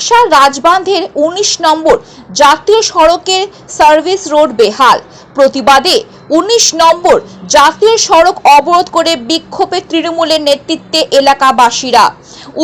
বাক্সা রাজবাঁধের উনিশ নম্বর জাতীয় সড়কের সার্ভিস রোড বেহাল। প্রতিবাদে উনিশ নম্বর জাতীয় সড়ক অবরোধ করে বিক্ষোভে তৃণমূলের নেতৃত্বে এলাকাবাসীরা।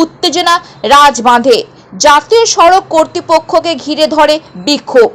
উত্তেজনা রাজবাঁধে। জাতীয় সড়ক কর্তৃপক্ষকে ঘিরে ধরে বিক্ষোভ।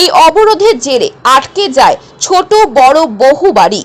এই অবরোধের জেরে আটকে যায় ছোট, বড়, বহু বাড়ি।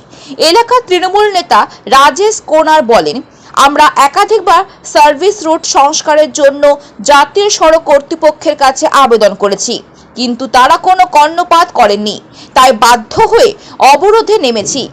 এলাকার তৃণমূল নেতা রাজেশ কোনার বলেন আমরা একাধিকবার সার্ভিস রুট সংস্কারের জন্য জাতীয় সড়ক কর্তৃপক্ষের কাছে আবেদন করেছি, কিন্তু তারা কোনো কর্ণপাত করেননি। তাই বাধ্য হয়ে অবরোধে নেমেছি।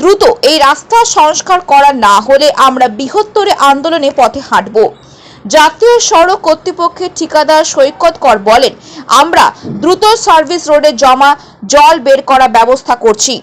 দ্রুত এই রাস্তা সংস্কার করা না হলে আমরা বৃহত্তরে আন্দোলনে পথে হাঁটব। জাতীয় সড়ক কর্তৃপক্ষের ঠিকাদার সৈকত কর বলেন, আমরা দ্রুত সার্ভিস রোডে জমা জল বের করার ব্যবস্থা করছি।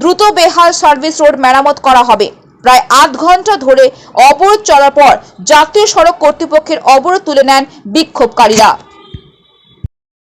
দ্রুত বেহাল সার্ভিস রোড মেরামত করা হবে। প্রায় আধ ঘণ্টা ধরে অবরোধ চলার পর জাতীয় সড়ক কর্তৃপক্ষের অবরোধ তুলে নেন বিক্ষোভকারীরা।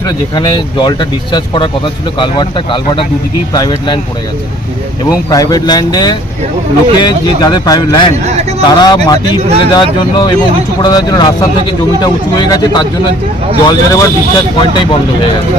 ছিল যেখানে জলটা ডিসচার্জ করার কথা ছিল কালভারটা কালভারটা দুদিকেই প্রাইভেট ল্যান্ড পড়ে গেছে। এবং প্রাইভেট ল্যান্ডে লোকে যে যাদের প্রাইভেট ল্যান্ড তারা মাটি ফেলে দেওয়ার জন্য এবং উঁচু করে দেওয়ার জন্য রাস্তা থেকে জমিটা উঁচু হয়ে গেছে, তার জন্য জল বেরোবার ডিসচার্জ পয়েন্টটাই বন্ধ হয়ে গেছে।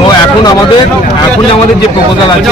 তো এখন আমাদের এখন আমাদের যে প্রপোজাল আছে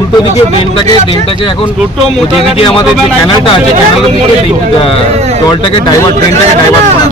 উল্টো দিকে ড্রেনটাকে ড্রেনটাকে এখন আমাদের যে ক্যানালটা আছে ক্যানালের দিকে জলটাকে ডাইভার্ট ড্রেনটাকে ডাইভার্ট করা।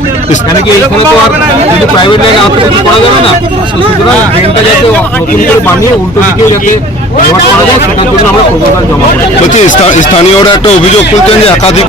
কেন কি এইখানে তো আর যদি প্রাইভেট লাইনে আসতে কিছু করা যাবে না সুতরাং ড্রেনটা যাতে নতুন করে বানিয়ে উল্টো দিকে যাতে ডাইভার্ট করা যায় সেটার জন্য আমরা প্রপোজাল জমা করি বলছি স্থানীয়রা একটা অভিযোগ তুলছেন যে একাধিক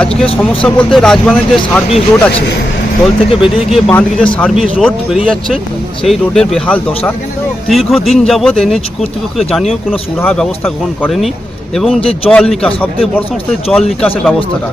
আজকে সমস্যা বলতে রাজবাঁধের যে সার্ভিস রোড আছে দল থেকে বেরিয়ে গিয়ে বাঁধ গিয়ে যে সার্ভিস রোড বেরিয়ে যাচ্ছে সেই রোডের বেহাল দশা। দীর্ঘদিন যাবৎ এনএইচ কর্তৃপক্ষকে জানিয়েও কোনো সুরাহা ব্যবস্থা গ্রহণ করেনি। এবং যে জল নিকাশ, সবথেকে বড় সমস্যা জল নিকাশের ব্যবস্থাটা।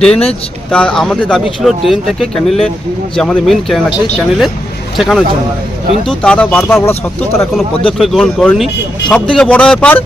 ড্রেনেজ তা আমাদের দাবি ছিল ড্রেন থেকে ক্যানেলে যে আমাদের মেন ক্যানেল আছে ক্যানেলে ঠেকানোর জন্য। কিন্তু তারা বারবার বলা সত্ত্বেও তারা কোনো পদক্ষেপ গ্রহণ করেনি। সব থেকে বড় ব্যাপার,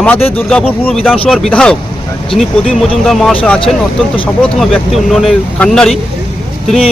আমাদের দুর্গাপুর পূর্ব বিধানসভার বিধায়ক, যিনি প্রদীপ মজুমদার মহাশয় আছেন, অত্যন্ত সফলতম ব্যক্তি, উন্নয়নের কান্ডারি, তিনি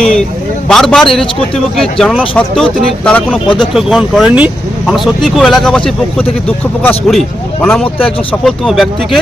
বারবার এনএচ কর্তৃপক্ষকে জানানো সত্ত্বেও তিনি, তারা কোনো পদক্ষেপ গ্রহণ করেননি। আমরা সত্যি খুব এলাকাবাসীর পক্ষ থেকে দুঃখ প্রকাশ করি ওনার মধ্যে একজন সফলতম ব্যক্তিকে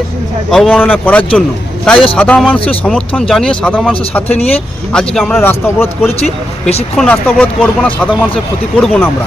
অবমাননা করার জন্য। তাই সাধারণ মানুষের সমর্থন জানিয়ে সাধারণ মানুষের সাথে নিয়ে আজকে আমরা রাস্তা অবরোধ করেছি। বেশিক্ষণ রাস্তা অবরোধ করব না সাধারণ মানুষের ক্ষতি করব না আমরা।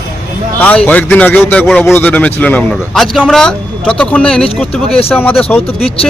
তাই কয়েকদিন আগেও তো একবার অবরোধে নেমেছিলেন আপনারা। আজকে আমরা যতক্ষণ না এনএইচ কর্তৃপক্ষ এসে আমাদের সহযোগ দিচ্ছে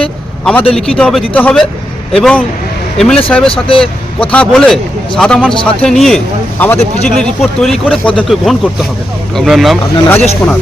আমাদের লিখিত হবে দিতে হবে। এবং এমএলএ সাহেবের সাথে কথা বলে সাধারণ মানুষের সাথে নিয়ে আমাদের ফিজিক্যালি রিপোর্ট তৈরি করে পদক্ষেপ গ্রহণ করতে হবে আপনার নাম রাজেশ কুমার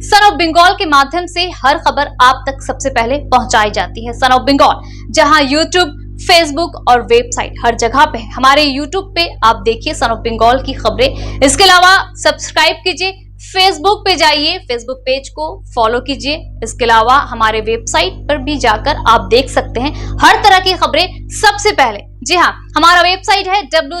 सन ऑफ बंगाल के माध्यम से हर खबर आप तक सबसे पहले पहुंचाई जाती है सन ऑफ बंगाल जहां यूट्यूब फेसबुक और वेबसाइट हर जगह पे है। हमारे यूट्यूब पे आप देखिए सन ऑफ बंगाल की खबरें इसके अलावा सब्सक्राइब कीजिए फेसबुक पे जाइए फेसबुक पेज को फॉलो कीजिए। इसके अलावा हमारे वेबसाइट पर भी जाकर आप देख सकते हैं हर तरह की खबरें सबसे पहले। जी हाँ हमारा वेबसाइट है डब्ल्यू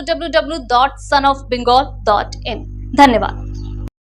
धन्यवाद।